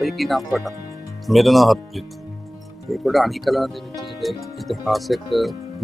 ਕੀ ਨਾਮ ਤੁਹਾਡਾ? ਮੇਰਾ ਨਾਮ ਹਰਪ੍ਰੀਤ ਇਹ ਕਢਾਣੀ ਕਲਾਂ ਦੇ ਵਿੱਚ ਜਿਹੜੇ ਇਤਿਹਾਸਿਕ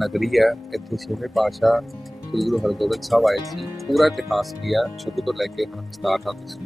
ਨਗਰੀ ਹੈ ਇੱਥੇ ਛੇਵੇਂ ਪਾਤਸ਼ਾਹ ਸ੍ਰੀ ਗੁਰੂ ਹਰਗੋਬਿੰਦ ਸਾਹਿਬ ਆਏ ਸੀ। ਪੂਰਾ ਇਤਿਹਾਸ ਕੀ ਹੈ ਸ਼ੁਰੂ ਤੋਂ ਲੈ ਕੇ ਹੁਣ ਵਿਸਤਾਰ ਨਾਲ ਦੱਸੋ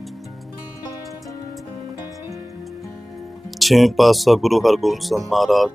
ਛੇਵੇਂ ਪਾਤਸ਼ਾਹ ਗੁਰੂ ਹਰਗੋਬਿੰਦ ਸਾਹਿਬ ਮਹਾਰਾਜ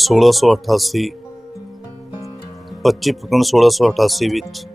1688 25 ਫਗਣ 1688 ਵਿੱਚ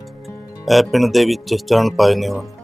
ਇਹ ਪਿੰਡ ਦੇ ਵਿੱਚ ਚਰਨ ਪਾਏ ਨੇ ਉਹਨਾਂ।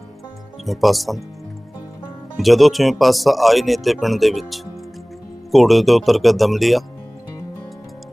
ਛੇਵੇਂ ਪਾਤਸ਼ਾਹ ਜਦੋਂ ਛੇਵੇਂ ਪਾਤਸ਼ਾਹ ਆਏ ਨੇ ਤੇ ਪਿੰਡ ਦੇ ਵਿੱਚ, ਘੋੜੇ ਤੋਂ ਉਤਰ ਕੇ ਦਮ ਲਿਆ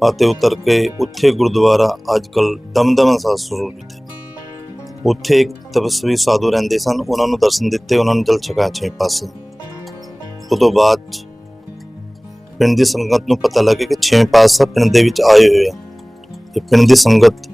ਅਤੇ ਉਤਰ ਕੇ ਉੱਥੇ ਗੁਰਦੁਆਰਾ ਅੱਜਕੱਲ ਦਮਦਮਾ ਸਾਹਿਬ ਸਰੂਪ ਹੈ ਉੱਥੇ ਇੱਕ ਤਪਸਵੀ ਸਾਧੂ ਰਹਿੰਦੇ ਸਨ। ਉਹਨਾਂ ਨੂੰ ਦਰਸ਼ਨ ਦਿੱਤੇ, ਉਹਨਾਂ ਨੂੰ ਜਲ ਛਕਾਇਆ ਛੇ ਪਾਸੇ। ਉਸ ਤੋਂ ਬਾਅਦ ਪਿੰਡ ਦੀ ਸੰਗਤ ਨੂੰ ਪਤਾ ਲੱਗੇ ਕਿ ਛੇ ਪਾਸਾ ਪਿੰਡ ਦੇ ਵਿੱਚ ਆਏ ਹੋਏ ਆ। ਤੇ ਪਿੰਡ ਦੀ ਸੰਗਤ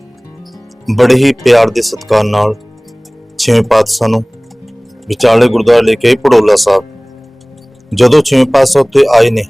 ਬੜੇ ਹੀ ਪਿਆਰ ਦੇ ਸਤਿਕਾਰ ਨਾਲ ਛੇ ਪਾਤਸ਼ਾਹ ਨੂੰ ਵਿਚਾਲੇ ਗੁਰਦੁਆਰਾ ਲੈ ਕੇ ਆਏ ਪੜੋਲਾ ਸਾਹਿਬ। ਜਦੋਂ ਛੇਵੇਂ ਪਾਤਸ਼ਾਹ ਉੱਥੇ ਆਏ ਨੇ,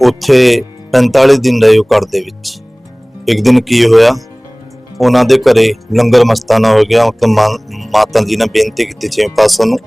ਉੱਥੇ 45 ਦਿਨ ਰਹੇ ਉਹ ਘਰ ਦੇ ਵਿੱਚ। ਇੱਕ ਦਿਨ ਕੀ ਹੋਇਆ? ਉਹਨਾਂ ਦੇ ਘਰੇ ਲੰਗਰ ਮਸਤਾਨਾ ਹੋ ਗਿਆ। ਤੇ ਮਾਤਾ ਜੀ ਨੇ ਬੇਨਤੀ ਕੀਤੀ ਛੇਵੇਂ ਪਾਤਸ਼ਾਹ ਨੂੰ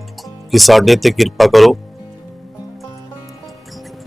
ਕਿ ਸਾਡੇ ਤੇ ਕਿਰਪਾ ਕਰੋ।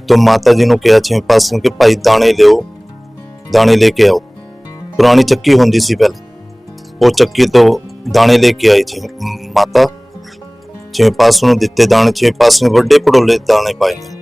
ਤਾਂ ਮਾਤਾ ਜੀ ਨੂੰ ਕਿਹਾ ਛੇਵੇਂ ਪਾਤਸ਼ਾਹ ਨੂੰ ਕਿ ਭਾਈ ਦਾਣੇ ਲਿਓ, ਦਾਣੇ ਲੈ ਕੇ ਆਓ। ਪੁਰਾਣੀ ਚੱਕੀ ਹੁੰਦੀ ਸੀ ਪਹਿਲਾਂ। ਉਹ ਚੱਕੀ ਤੋਂ ਦਾਣੇ ਲੈ ਕੇ ਆਈ ਛੇ ਮਾਤਾ। ਛੇ ਪਾਤਸ਼ਾਹ ਨੂੰ ਦਿੱਤੇ ਦਾਣੇ, ਛੇ ਪਾਤਸ਼ਾਹ ਨੇ ਵੱਡੇ ਪੜੋਲੇ ਦਾਣੇ ਪਾਏ ਨੇ।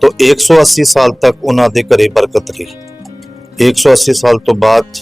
ਤਾਂ 180 ਸਾਲ ਤੱਕ ਉਹਨਾਂ ਦੇ ਘਰੇ ਬਰਕਤ ਰਹੀ। 180 ਸਾਲ ਤੋਂ ਬਾਅਦ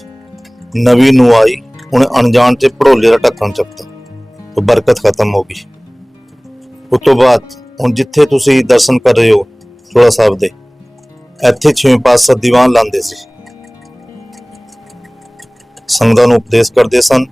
ਨਵੀਂ ਨੂੰ ਆਈ, ਉਹਨੇ ਅਣਜਾਣ ਤੇ ਪੜੋਲੇ ਦਾ ਢੱਕਣ ਚੱਕਤਾ ਤਾਂ ਬਰਕਤ ਖਤਮ ਹੋ ਗਈ। ਉਸ ਤੋਂ ਬਾਅਦ ਹੁਣ ਜਿੱਥੇ ਤੁਸੀਂ ਦਰਸ਼ਨ ਕਰ ਰਹੇ ਹੋ ਥੋੜਾ ਸਾਹਿਬ ਦੇ, ਇੱਥੇ ਛੇਵੇਂ ਪਾਤਸ਼ਾਹ ਦੀਵਾਨ ਲਾਉਂਦੇ ਸੀ। ਸੰਗਤਾਂ ਨੂੰ ਉਪਦੇਸ਼ ਕਰਦੇ ਸਨ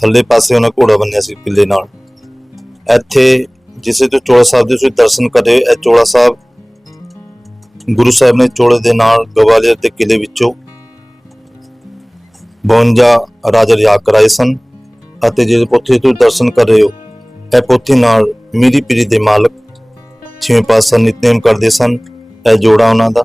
ਥੱਲੇ ਪਾਸੇ ਉਹਨਾਂ ਘੋੜਾ ਬੰਨਿਆ ਸੀ ਕਿਲੇ ਨਾਲ। ਇੱਥੇ ਜਿਸੇ ਤੋਂ ਚੋਲਾ ਸਾਹਿਬ ਦੇ ਤੁਸੀਂ ਦਰਸ਼ਨ ਕਰ ਰਹੇ ਹੋ ਇਹ ਚੋਲਾ ਸਾਹਿਬ ਗੁਰੂ ਸਾਹਿਬ ਨੇ ਚੋਲੇ ਦੇ ਨਾਲ ਗਵਾਲੀਅਰ ਦੇ ਕਿਲੇ ਵਿੱਚੋਂ 52 ਰਾਜਾ ਰਿਆਗ ਕਰਾਏ ਸਨ ਅਤੇ ਜਿਹੜੇ ਪੋਥੀ ਤੋਂ ਦਰਸ਼ਨ ਕਰ ਰਹੇ ਹੋ, ਇਹ ਪੋਥੀ ਨਾਲ ਮੀਰੀ ਪੀਰੀ ਦੇ ਮਾਲਕ ਛੇਵੇਂ ਪਾਤਸ਼ਾਹ ਨਿਤਨੇਮ ਕਰਦੇ ਸਨ, ਇਹ ਜੋੜਾ ਉਹਨਾਂ ਦਾ,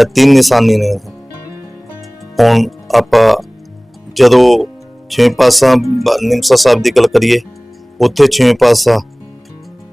ਇਹ ਤਿੰਨ ਨਿਸ਼ਾਨੀ ਨੇ ਹੁਣ ਆਪਾਂ ਜਦੋਂ ਛੇਵੇਂ ਪਾਤਸ਼ਾਹ ਬ- ਨਿਮਸਾ ਸਾਹਿਬ ਦੀ ਗੱਲ ਕਰੀਏ ਉੱਥੇ ਛੇਵੇਂ ਪਾਤਸ਼ਾਹ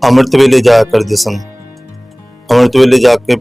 ਅੰਮ੍ਰਿਤ ਵੇਲੇ ਜਾ ਕਰਦੇ ਸਨ। ਅੰਮ੍ਰਿਤ ਵੇਲੇ ਜਾ ਕੇ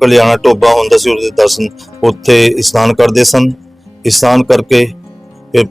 ਕਲਿਆਣਾ ਟੋਬਾ ਹੁੰਦਾ ਸੀ, ਉਹਦੇ ਦਰਸ਼ਨ ਉੱਥੇ ਇਸ਼ਨਾਨ ਕਰਦੇ ਸਨ। ਇਸ਼ਨਾਨ ਕਰਕੇ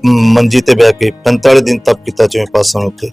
ਮੰਜੀ ਤੇ ਬਹਿ ਕੇ 45 ਦਿਨ ਤਪ ਕੀਤਾ ਜਿਵੇਂ ਪਾਸਾਂ ਉੱਥੇ।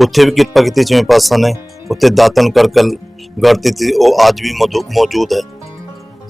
ਉੱਥੇ ਵੀ ਕਿਰਪਾ ਕੀਤੀ ਜਿਵੇਂ ਪਾਸਾਂ ਨੇ। ਉੱਥੇ ਦਾਤਨ ਕਰਕਲ ਕਰ ਗੜਤੀ ਸੀ ਉਹ ਅੱਜ ਵੀ ਮੌਜੂ- ਮੌਜੂਦ ਹੈ।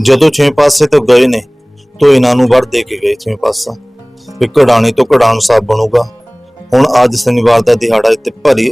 ਜਦੋਂ ਛੇ ਪਾਸੇ ਤੋਂ ਗਏ ਨੇ, ਤੋਂ ਇਹਨਾਂ ਨੂੰ ਵੜ ਦੇ ਕੇ ਗਏ ਛੇ ਪਾਸਾ ਵੀ ਕਢਾਣੀ ਤੋਂ ਕਢਾਣ ਸਾਹਿਬ ਬਣੂਗਾ। ਹੁਣ ਅੱਜ ਸ਼ਨੀਵਾਰ ਦਾ ਦਿਹਾੜਾ ਇੱਥੇ ਭਾਰੀ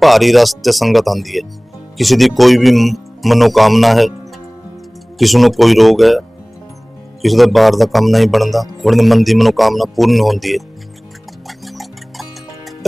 ਭਾਰੀ ਰਸ ਤੇ ਸੰਗਤ ਆਂਦੀ ਹੈ। ਕਿਸੇ ਦੀ ਕੋਈ ਵੀ ਮਨੋਕਾਮਨਾ ਹੈ ਕਿਸੇ ਨੂੰ ਕੋਈ ਰੋਗ ਹੈ ਕਿਸੇ ਦਾ ਬਾਹਰ ਦਾ ਕੰਮ ਨਹੀਂ ਬਣਦਾ ਉਹਦੇ ਮਨ ਦੀ ਮਨੋਕਾਮਨਾ ਪੂਰਨ ਹੁੰਦੀ ਹੈ।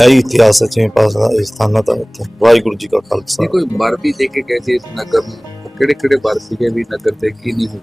ਇਹ ਇਤਿਹਾਸ ਹੈ ਛੇ ਪਾਸ ਦਾ ਇਸ ਸਥਾਨਾਂ ਦਾ ਇੱਥੇ। ਵਾਹਿਗੁਰੂ ਜੀ ਕਾ ਖਾਲਸਾ। ਕੋਈ ਵਰ ਵੀ ਦੇ ਕੇ ਸੀ ਇਸ ਨਗਰ ਨੂੰ ਕਿਹੜੇ ਕਿਹੜੇ ਵਰ ਸੀਗੇ ਵੀ ਨਗਰ ਤੇ ਕੀ ਨਹੀਂ ਹੋ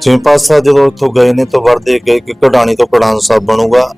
ਛੇ ਪਾਸਾ ਜਦੋਂ ਇੱਥੋਂ ਗਏ ਨੇ ਤਾਂ ਵਰ ਦੇ ਗਏ ਕਿ ਕਢਾਣੀ ਤੋਂ ਕਢਾਣ ਸਾਹਿਬ ਬਣੂਗਾ।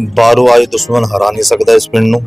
ਬਾਹਰੋਂ ਆਏ ਦੁਸ਼ਮਣ ਹਰਾ ਨਹੀਂ ਸਕਦਾ ਇਸ ਪਿੰਡ ਨੂੰ।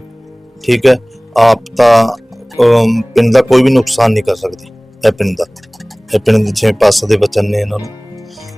ਠੀਕ ਹੈ? ਆਪ ਤਾਂ ਪਿੰਡ ਦਾ ਕੋਈ ਵੀ ਨੁਕਸਾਨ ਨਹੀਂ ਕਰ ਸਕਦੀ ਇਹ ਪਿੰਡ ਦਾ। ਇਹ ਪਿੰਡ ਦੇ ਛੇ ਪਾਸੇ ਦੇ ਬਚਨ ਨੇ ਇਹਨਾਂ ਨੂੰ।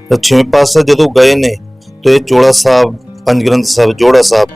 ਤਾਂ ਛੇ ਪਾਸੇ ਜਦੋਂ ਗਏ ਨੇ, ਤਾਂ ਇਹ ਚੋੜਾ ਸਾਹਿਬ, ਪੰਜ ਗ੍ਰੰਥ ਸਾਹਿਬ, ਜੋੜਾ ਸਾਹਿਬ,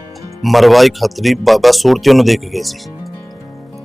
ਮਰਵਾਈ ਖੱਤਰੀ ਬਾਬਾ ਸੂਰਤੀ ਨੂੰ ਦੇਖ ਗਏ ਸੀ।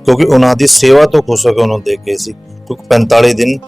ਕਿਉਂਕਿ ਉਹਨਾਂ ਦੀ ਸੇਵਾ ਤੋਂ ਖੁਸ਼ ਹੋ ਕੇ ਉਹਨਾਂ ਨੂੰ ਦੇਖ ਗਏ ਸੀ। ਕਿਉਂਕਿ 45 ਦਿਨ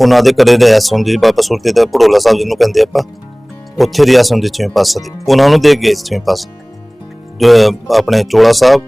ਉਹਨਾਂ ਦੇ ਘਰੇ ਰਿਆਸ ਹੁੰਦੀ ਸੀ। ਬਾਬਾ ਸੂਰਤੀ ਦਾ ਭੜੋਲਾ ਸਾਹਿਬ ਜਿਹਨੂੰ ਕਹਿੰਦੇ ਆਪਾਂ। ਉੱਥੇ ਰਿਆਸ ਹੁੰਦੀ ਛੇਵੇਂ ਪਾਸੇ ਦੀ ਉਹਨਾਂ ਨੂੰ ਦੇ ਗਏ ਛੇਵੇਂ ਪਾਸੇ। ਜੋ ਆਪਣੇ ਚੋਲਾ ਸਾਹਿਬ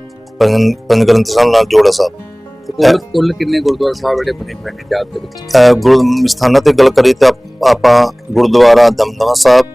ਪੰਜ ਗ੍ਰੰਥ ਸਾਹਿਬ ਨਾਲ ਜੋੜਾ ਸਾਹਿਬ। ਕੁੱਲ ਕੁੱਲ ਕਿੰਨੇ ਗੁਰਦੁਆਰਾ ਸਾਹਿਬ ਜਿਹੜੇ ਬਣੇ ਹੋਏ ਨੇ ਯਾਦ ਦੇ ਵਿੱਚ? ਗੁਰੂ ਸਥਾਨਾਂ ਤੇ ਗੱਲ ਕਰੀ ਤਾਂ ਆਪ- ਗੁਰਦੁਆਰਾ ਦਮਦਮਾ ਸਾਹਿਬ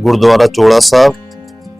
ਗੁਰਦੁਆਰਾ ਚੋਲਾ ਸਾਹਿਬ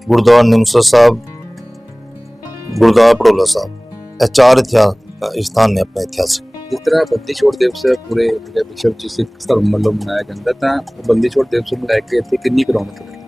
ਗੁਰਦੁਆਰਾ ਨਿਮਸਰ ਸਾਹਿਬ ਗੁਰਦੁਆਰਾ ਭੜੋਲਾ ਸਾਹਿਬ। ਇਹ ਚਾਰ ਇਤਿਹਾਸ ਸਥਾਨ ਨੇ ਆਪਣੇ ਇਤਿਹਾਸ ਜਿਸ ਤਰ੍ਹਾਂ ਬੰਦੀ ਛੋੜ ਦਿਵਸ ਪੂਰੇ ਜਿਹੜੇ ਵਿਸ਼ਵ ਚ ਸਿੱਖ ਧਰਮ ਵੱਲੋਂ ਮਨਾਇਆ ਜਾਂਦਾ ਤਾਂ ਉਹ ਬੰਦੀ ਛੋੜ ਦਿਵਸ ਨੂੰ ਲੈ ਕੇ ਇੱਥੇ ਕਿੰਨੀ ਰੌਣਕ ਹੈ?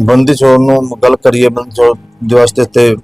ਬੰਦੀ ਛੋੜ ਨੂੰ ਗੱਲ ਕਰੀਏ ਬੰਦੀ ਛੋੜ ਦਿਵਸ ਦੇ ਤੇ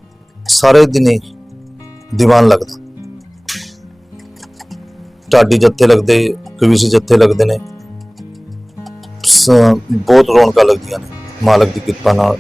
ਸਾਰੇ ਦਿਨ ਹੀ ਦੀਵਾਨ ਲੱਗਦਾ। ਢਾਡੀ ਜੱਥੇ ਲੱਗਦੇ ਕਵੀਸੀ ਜੱਥੇ ਲੱਗਦੇ ਨੇ। ਬਹੁਤ ਰੌਣਕਾਂ ਲੱਗਦੀਆਂ ਨੇ ਮਾਲਕ ਦੀ ਕਿਰਪਾ ਨਾਲ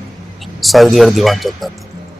ਸਾਰੀ ਦਿਹਾੜੀ ਦੀਵਾਨ ਚੱਲਦਾ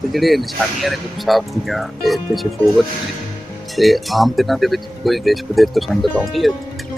ਤੇ ਜਿਹੜੇ ਨਿਸ਼ਾਨੀਆਂ ਨੇ ਗੁਰੂ ਸਾਹਿਬ ਦੀਆਂ ਤੇ ਇੱਥੇ ਸ਼ਫੋਵਤ ਨੇ। ਤੇ ਆਮ ਦਿਨਾਂ ਦੇ ਵਿੱਚ ਕੋਈ ਦੇਸ਼ ਵਿਦੇਸ਼ ਤੋਂ ਸੰਗਤ ਆਉਂਦੀ ਹੈ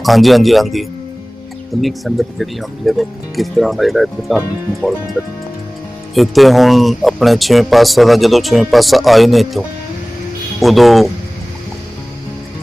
ਹਾਂਜੀ ਹਾਂਜੀ ਆਂਦੀ ਹੈ। ਕਿੰਨੀ ਕੁ ਸੰਗਤ ਜਿਹੜੀ ਆਉਂਦੀ ਹੈ ਤੇ ਕਿਸ ਤਰ੍ਹਾਂ ਦਾ ਜਿਹੜਾ ਇੱਥੇ ਧਾਰਮਿਕ ਮਾਹੌਲ ਹੁੰਦਾ ਹੈ? ਇੱਥੇ ਹੁਣ ਆਪਣੇ ਛੇਵੇਂ ਪਾਤਸ਼ਾਹ ਦਾ ਜਦੋਂ ਛੇਵੇਂ ਪਾਤਸ਼ਾਹ ਆਏ ਨੇ ਇੱਥੋਂ ਉਦੋਂ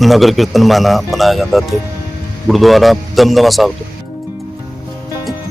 ਨਗਰ ਕੀਰਤਨ ਮਨਾ ਮਨਾਇਆ ਜਾਂਦਾ ਤੇ ਗੁਰਦੁਆਰਾ ਦਮਦਮਾ ਸਾਹਿਬ ਤੋਂ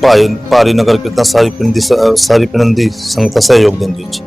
ਭਾਈ ਭਾਰੀ ਨਗਰ ਕੀਰਤਨ ਸਾਰੀ ਪਿੰਡ ਦੀ ਸ- ਸਾਰੀ ਪਿੰਡ ਦੀ ਸੰਗਤ ਸਹਿਯੋਗ ਦਿੰਦੀ ਵਿੱਚ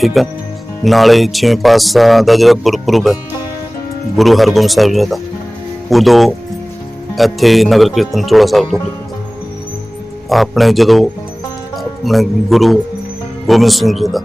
ਠੀਕ ਹੈ ਨਾਲੇ ਛੇਵੇਂ ਪਾਤਸ਼ਾਹ ਦਾ ਜਿਹੜਾ ਗੁਰਪੁਰਬ ਹੈ, ਗੁਰੂ ਹਰਗੋਬਿੰਦ ਸਾਹਿਬ ਜੀ ਦਾ, ਉਦੋਂ ਇੱਥੇ ਨਗਰ ਕੀਰਤਨ ਚੋਲਾ ਸਾਹਿਬ ਤੋਂ ਨਿਕਲਦਾ ਆਪਣੇ ਜਦੋਂ ਆਪਣੇ ਗੁਰੂ ਗੋਬਿੰਦ ਸਿੰਘ ਜੀ ਦਾ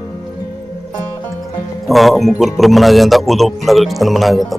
ਗੁਰਪੁਰਬ ਮਨਾਇਆ ਜਾਂਦਾ, ਉਦੋਂ ਨਗਰ ਕੀਰਤਨ ਮਨਾਇਆ ਜਾਂਦਾ।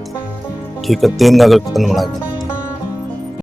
ਠੀਕ ਹੈ, ਤਿੰਨ ਨਗਰ ਕੀਰਤਨ ਮਨਾਇਆ ਜਾਂਦਾ।